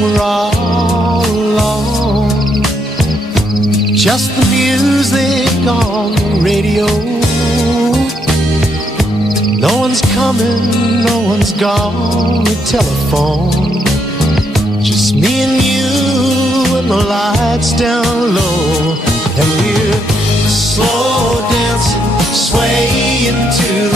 we're all alone. Just the music on the radio. No one's coming, no one's gone. The telephone, just me and you, and the lights down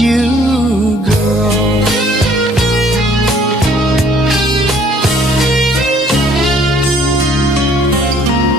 you, girl.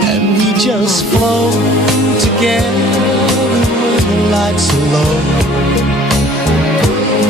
And we just float together when the lights are low.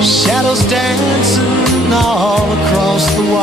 Shadows dancing all across the water.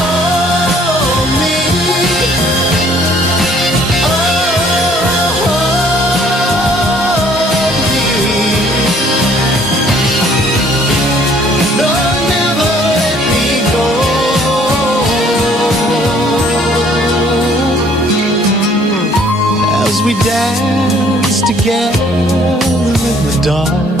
as we dance together in the dark.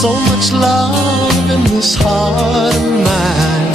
So much love in this heart of mine.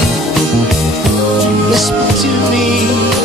You whispered to me.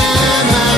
my.